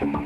Всем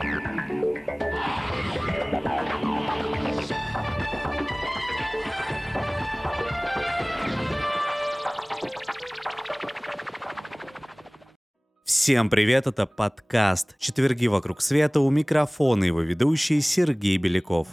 привет, это подкаст «Четверги вокруг света» у микрофона его ведущий Сергей Беляков.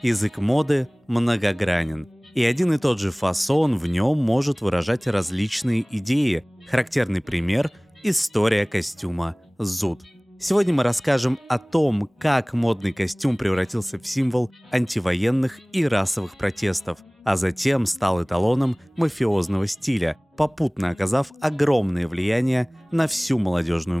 Язык моды многогранен, и один и тот же фасон в нем может выражать различные идеи. Характерный пример – история костюма «Зуд». Сегодня мы расскажем о том, как модный костюм превратился в символ антивоенных и расовых протестов – а затем стал эталоном мафиозного стиля, попутно оказав огромное влияние на всю молодежную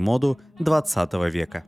моду 20 века.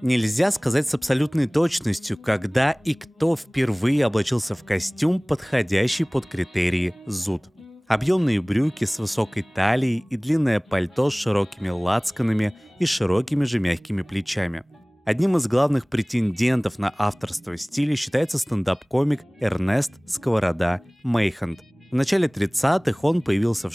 Нельзя сказать с абсолютной точностью, когда и кто впервые облачился в костюм, подходящий под критерии зуд. Объемные брюки с высокой талией и длинное пальто с широкими лацканами и широкими же мягкими плечами – Одним из главных претендентов на авторство стиля считается стендап-комик Эрнест Сковорода Мейхант. В начале 30-х он появился в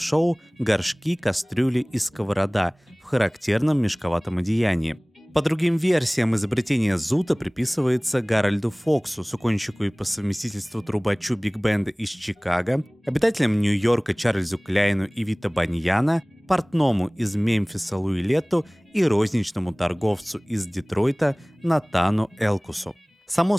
шоу «Горшки, кастрюли и сковорода» в характерном мешковатом одеянии. По другим версиям, изобретение зута приписывается Гарольду Фоксу, суконщику и по совместительству трубачу биг-бенда из Чикаго, обитателям Нью-Йорка Чарльзу Кляйну и Вита Баньяна, портному из Мемфиса Луи Летту и розничному торговцу из Детройта Натану Элкусу. Само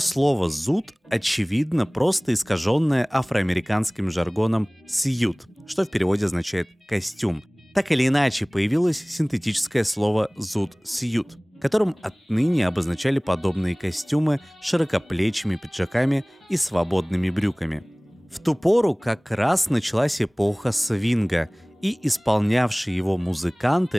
слово «зуд» очевидно просто искаженное афроамериканским жаргоном «сьют», что в переводе означает «костюм». Так или иначе, появилось синтетическое слово «зуд-сьют», которым отныне обозначали подобные костюмы широкоплечими пиджаками и свободными брюками. В ту пору как раз началась эпоха свинга, и исполнявшие его музыканты,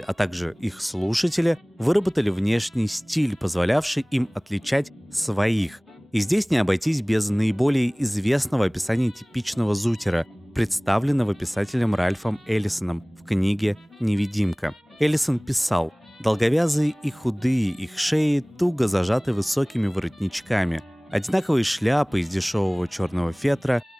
а также их слушатели, выработали внешний стиль, позволявший им отличать своих. И здесь не обойтись без наиболее известного описания типичного зутера, представленного писателем Ральфом Эллисоном в книге «Невидимка». Эллисон писал Долговязые и худые их шеи туго зажаты высокими воротничками, одинаковые шляпы из дешевого черного фетра,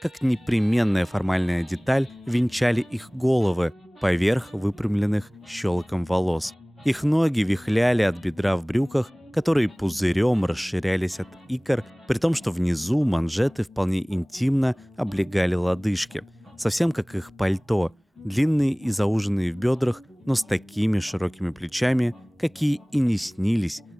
как непременная формальная деталь, венчали их головы поверх выпрямленных щелоком волос. Их ноги вихляли от бедра в брюках, которые пузырем расширялись от икр, при том, что внизу манжеты вполне интимно облегали лодыжки, совсем как их пальто, длинные и зауженные в бедрах, но с такими широкими плечами, какие и не снились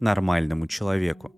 нормальному человеку.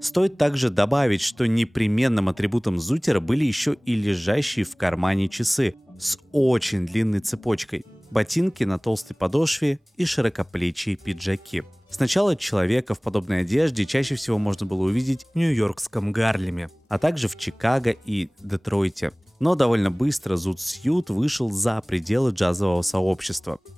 Стоит также добавить, что непременным атрибутом зутера были еще и лежащие в кармане часы с очень длинной цепочкой, ботинки на толстой подошве и широкоплечие пиджаки. Сначала человека в подобной одежде чаще всего можно было увидеть в нью-йоркском Гарлеме, а также в Чикаго и Детройте но довольно быстро Зуд Сьют вышел за пределы джазового сообщества.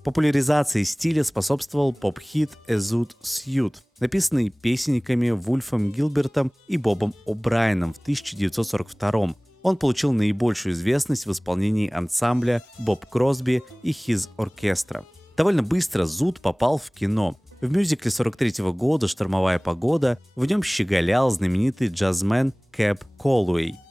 Популяризации стиля способствовал поп-хит «Эзуд Сьют», написанный песенниками Вульфом Гилбертом и Бобом О'Брайеном в 1942 он получил наибольшую известность в исполнении ансамбля Боб Кросби и His Orchestra. Довольно быстро Зуд попал в кино. В мюзикле 43 -го года «Штормовая погода» в нем щеголял знаменитый джазмен Кэп Колуэй –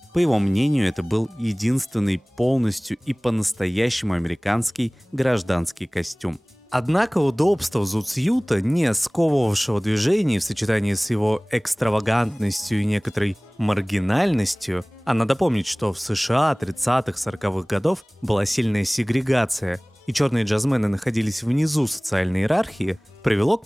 по его мнению, это был единственный полностью и по-настоящему американский гражданский костюм. Однако удобство Зуцьюта, не сковывавшего движений в сочетании с его экстравагантностью и некоторой маргинальностью, а надо помнить, что в США 30-40-х годов была сильная сегрегация, и черные джазмены находились внизу социальной иерархии, привело к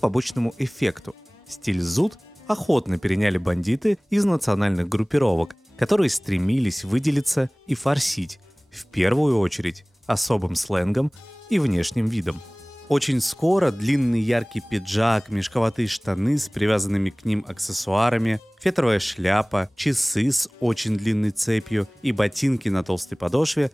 побочному эффекту. Стиль зуд охотно переняли бандиты из национальных группировок, которые стремились выделиться и форсить, в первую очередь особым сленгом и внешним видом. Очень скоро длинный яркий пиджак, мешковатые штаны с привязанными к ним аксессуарами, фетровая шляпа, часы с очень длинной цепью и ботинки на толстой подошве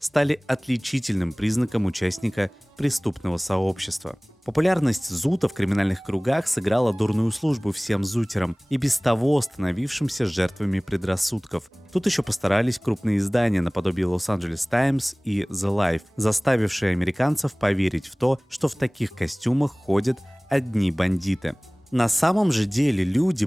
стали отличительным признаком участника преступного сообщества. Популярность Зута в криминальных кругах сыграла дурную службу всем зутерам и без того становившимся жертвами предрассудков. Тут еще постарались крупные издания наподобие Лос-Анджелес Таймс и The Life, заставившие американцев поверить в то, что в таких костюмах ходят одни бандиты. На самом же деле люди,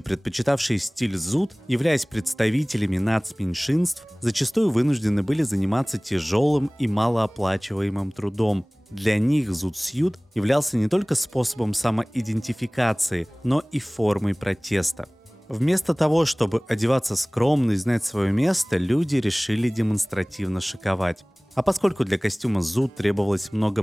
предпочитавшие стиль зуд, являясь представителями нацменьшинств, зачастую вынуждены были заниматься тяжелым и малооплачиваемым трудом, Для них зудсьют являлся не только способом самоидентификации, но и формой протеста. Вместо того, чтобы одеваться скромно и знать свое место, люди решили демонстративно шиковать. А поскольку для костюма зуд требовалось много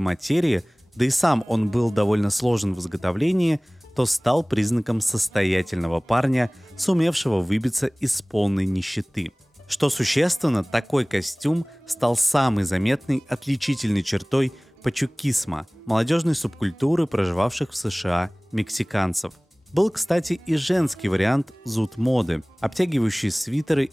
материи, да и сам он был довольно сложен в изготовлении, то стал признаком состоятельного парня, сумевшего выбиться из полной нищеты. Что существенно, такой костюм стал самой заметной отличительной чертой пачукисма, молодежной субкультуры, проживавших в США мексиканцев. Был, кстати, и женский вариант зуд-моды, обтягивающие свитеры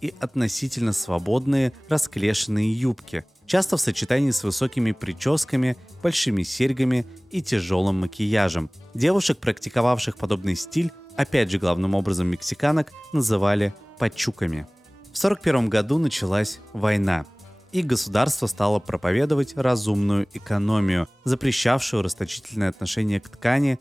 и относительно свободные расклешенные юбки, часто в сочетании с высокими прическами, большими серьгами и тяжелым макияжем. Девушек, практиковавших подобный стиль, опять же главным образом мексиканок, называли пачуками. В 1941 году началась война, и государство стало проповедовать разумную экономию, запрещавшую расточительное отношение к ткани,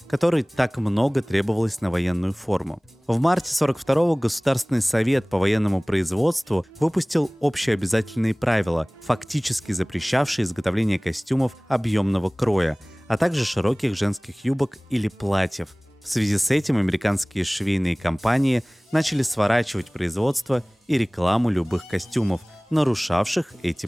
которой так много требовалось на военную форму. В марте 42-го Государственный совет по военному производству выпустил общеобязательные правила, фактически запрещавшие изготовление костюмов объемного кроя, а также широких женских юбок или платьев. В связи с этим американские швейные компании начали сворачивать производство и рекламу любых костюмов, нарушавших эти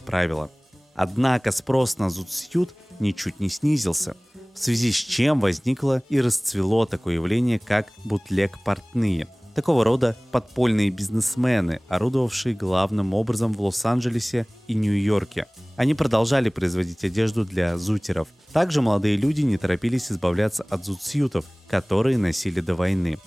правила. Однако спрос на зудсьют ничуть не снизился, в связи с чем возникло и расцвело такое явление, как бутлег-портные. Такого рода подпольные бизнесмены, орудовавшие главным образом в Лос-Анджелесе и Нью-Йорке. Они продолжали производить одежду для зутеров. Также молодые люди не торопились избавляться от зудсьютов, которые носили до войны.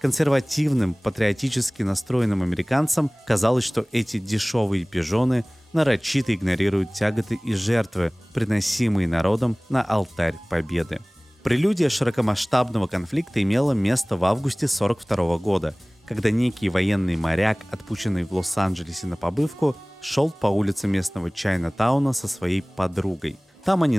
Консервативным, патриотически настроенным американцам казалось, что эти дешевые пижоны нарочито игнорируют тяготы и жертвы, приносимые народом на алтарь победы. Прелюдия широкомасштабного конфликта имела место в августе 1942 года, когда некий военный моряк, отпущенный в Лос-Анджелесе на побывку, шел по улице местного Чайна-тауна со своей подругой. Там они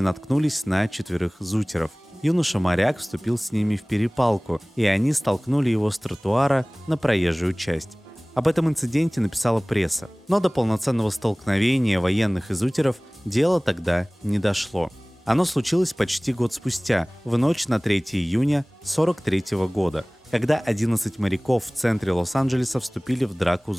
наткнулись на четверых зутеров, юноша-моряк вступил с ними в перепалку, и они столкнули его с тротуара на проезжую часть. Об этом инциденте написала пресса, но до полноценного столкновения военных и зутеров дело тогда не дошло. Оно случилось почти год спустя, в ночь на 3 июня 43 года, когда 11 моряков в центре Лос-Анджелеса вступили в драку с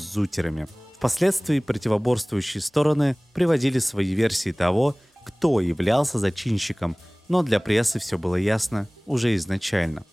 зутерами. Впоследствии противоборствующие стороны приводили свои версии того, кто являлся зачинщиком, но для прессы все было ясно уже изначально.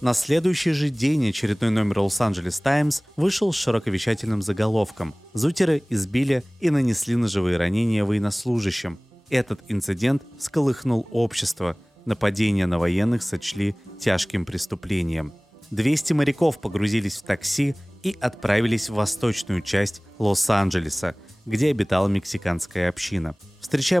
На следующий же день очередной номер Лос-Анджелес Таймс вышел с широковещательным заголовком «Зутеры избили и нанесли ножевые ранения военнослужащим». Этот инцидент всколыхнул общество. Нападение на военных сочли тяжким преступлением. 200 моряков погрузились в такси и отправились в восточную часть Лос-Анджелеса, где обитала мексиканская община. Встречая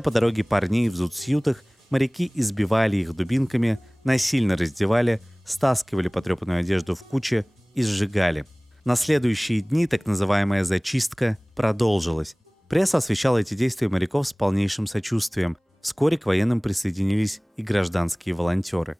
по дороге парней в зудсьютах, Моряки избивали их дубинками, насильно раздевали, стаскивали потрепанную одежду в куче и сжигали. На следующие дни так называемая зачистка продолжилась. Пресса освещала эти действия моряков с полнейшим сочувствием. Вскоре к военным присоединились и гражданские волонтеры.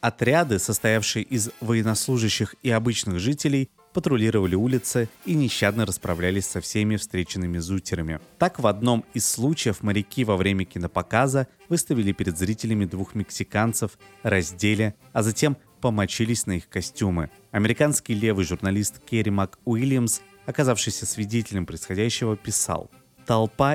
Отряды, состоявшие из военнослужащих и обычных жителей, патрулировали улицы и нещадно расправлялись со всеми встреченными зутерами. Так в одном из случаев моряки во время кинопоказа выставили перед зрителями двух мексиканцев, раздели, а затем помочились на их костюмы. Американский левый журналист Керри Мак Уильямс, оказавшийся свидетелем происходящего, писал Толпа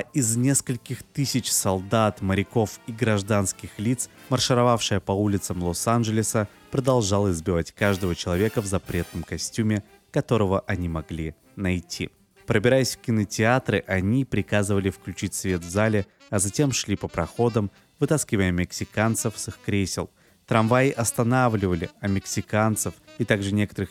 из нескольких тысяч солдат, моряков и гражданских лиц, маршировавшая по улицам Лос-Анджелеса, продолжала избивать каждого человека в запретном костюме которого они могли найти. Пробираясь в кинотеатры, они приказывали включить свет в зале, а затем шли по проходам, вытаскивая мексиканцев с их кресел. Трамваи останавливали, а мексиканцев и также некоторых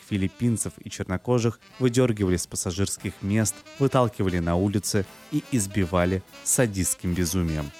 филиппинцев и чернокожих выдергивали с пассажирских мест, выталкивали на улицы и избивали садистским безумием.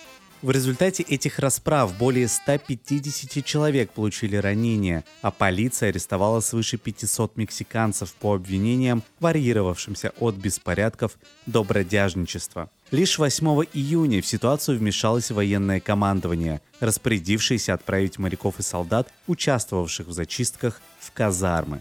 В результате этих расправ более 150 человек получили ранения, а полиция арестовала свыше 500 мексиканцев по обвинениям, варьировавшимся от беспорядков до бродяжничества. Лишь 8 июня в ситуацию вмешалось военное командование, распорядившееся отправить моряков и солдат, участвовавших в зачистках, в казармы.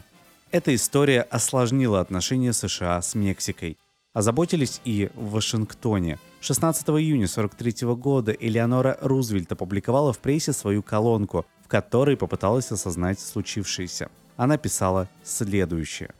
Эта история осложнила отношения США с Мексикой. Озаботились и в Вашингтоне. 16 июня 1943 года Элеонора Рузвельт опубликовала в прессе свою колонку, в которой попыталась осознать случившееся. Она писала следующее.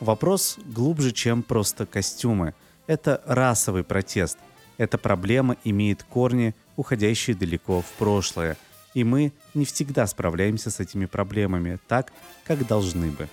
Вопрос глубже, чем просто костюмы. Это расовый протест. Эта проблема имеет корни, уходящие далеко в прошлое. И мы не всегда справляемся с этими проблемами так, как должны бы.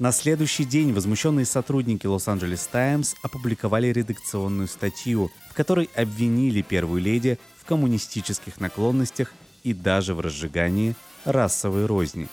На следующий день возмущенные сотрудники Лос-Анджелес Таймс опубликовали редакционную статью, в которой обвинили первую леди в коммунистических наклонностях и даже в разжигании расовой розни.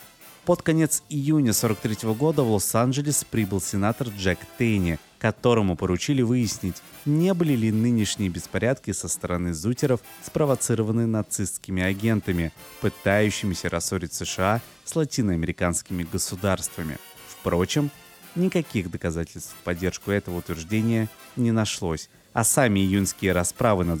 Под конец июня 43 года в Лос-Анджелес прибыл сенатор Джек Тейни, которому поручили выяснить, не были ли нынешние беспорядки со стороны зутеров спровоцированы нацистскими агентами, пытающимися рассорить США с латиноамериканскими государствами – Впрочем, никаких доказательств в поддержку этого утверждения не нашлось, а сами июньские расправы над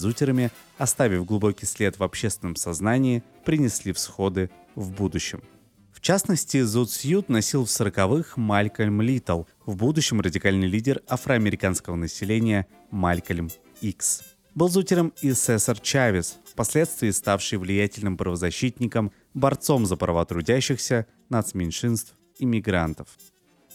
зутерами, оставив глубокий след в общественном сознании, принесли всходы в будущем. В частности, Зуд Сьют носил в 40-х Малькольм Литтл, в будущем радикальный лидер афроамериканского населения Малькольм Икс. Был зутером и Сесар Чавес, впоследствии ставший влиятельным правозащитником, борцом за права трудящихся, нацменьшинств иммигрантов.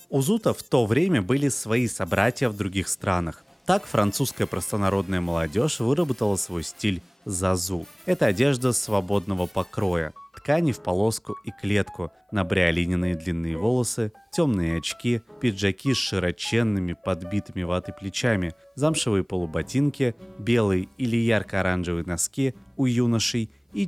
У Зута в то время были свои собратья в других странах. Так французская простонародная молодежь выработала свой стиль зазу. Это одежда свободного покроя, ткани в полоску и клетку, набриолиненные длинные волосы, темные очки, пиджаки с широченными подбитыми ватой плечами, замшевые полуботинки, белые или ярко-оранжевые носки у юношей и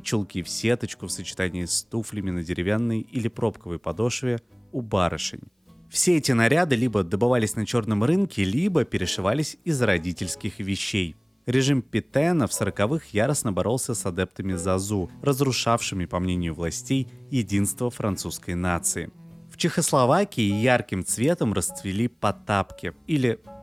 чулки в сеточку в сочетании с туфлями на деревянной или пробковой подошве у барышень. Все эти наряды либо добывались на черном рынке, либо перешивались из родительских вещей. Режим Питена в 40-х яростно боролся с адептами Зазу, разрушавшими, по мнению властей, единство французской нации. В Чехословакии ярким цветом расцвели потапки или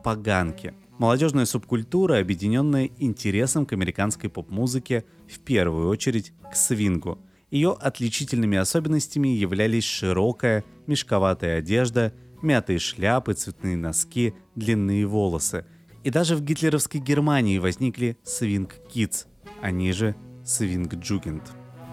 поганки. Молодежная субкультура, объединенная интересом к американской поп-музыке, в первую очередь к свингу. Ее отличительными особенностями являлись широкая, мешковатая одежда, мятые шляпы, цветные носки, длинные волосы. И даже в гитлеровской Германии возникли свинг-кидс, они же свинг-джугент.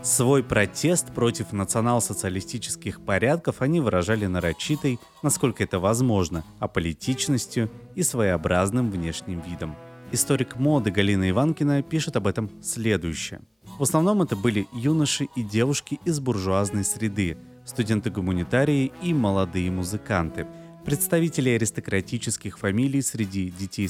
Свой протест против национал-социалистических порядков они выражали нарочитой, насколько это возможно, аполитичностью и своеобразным внешним видом. Историк моды Галина Иванкина пишет об этом следующее. В основном это были юноши и девушки из буржуазной среды, студенты-гуманитарии и молодые музыканты. Представителей аристократических фамилий среди детей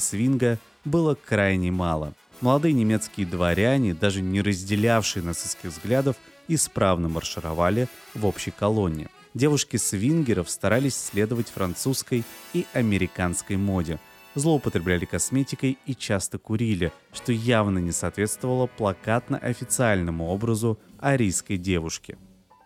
свинга было крайне мало. Молодые немецкие дворяне, даже не разделявшие нацистских взглядов, исправно маршировали в общей колонне. Девушки свингеров старались следовать французской и американской моде, злоупотребляли косметикой и часто курили, что явно не соответствовало плакатно-официальному образу арийской девушки.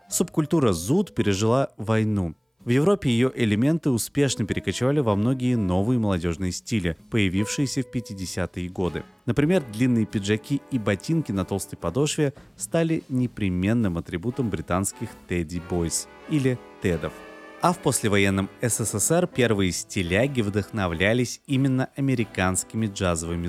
Субкультура зуд пережила войну. В Европе ее элементы успешно перекочевали во многие новые молодежные стили, появившиеся в 50-е годы. Например, длинные пиджаки и ботинки на толстой подошве стали непременным атрибутом британских Тедди Бойс или Тедов. А в послевоенном СССР первые стиляги вдохновлялись именно американскими джазовыми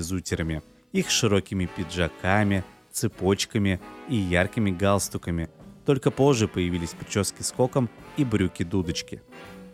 зутерами, их широкими пиджаками, цепочками и яркими галстуками – только позже появились прически с коком и брюки-дудочки.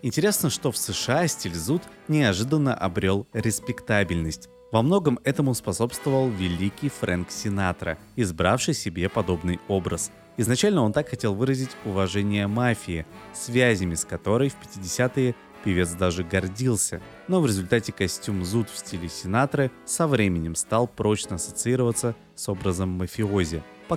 Интересно, что в США стиль зуд неожиданно обрел респектабельность. Во многом этому способствовал великий Фрэнк Синатра, избравший себе подобный образ. Изначально он так хотел выразить уважение мафии, связями с которой в 50-е певец даже гордился. Но в результате костюм зуд в стиле Синатры со временем стал прочно ассоциироваться с образом мафиози, по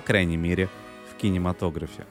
крайней мере кинематографе.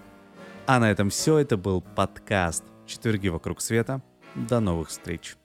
А на этом все. Это был подкаст «Четверги вокруг света». До новых встреч.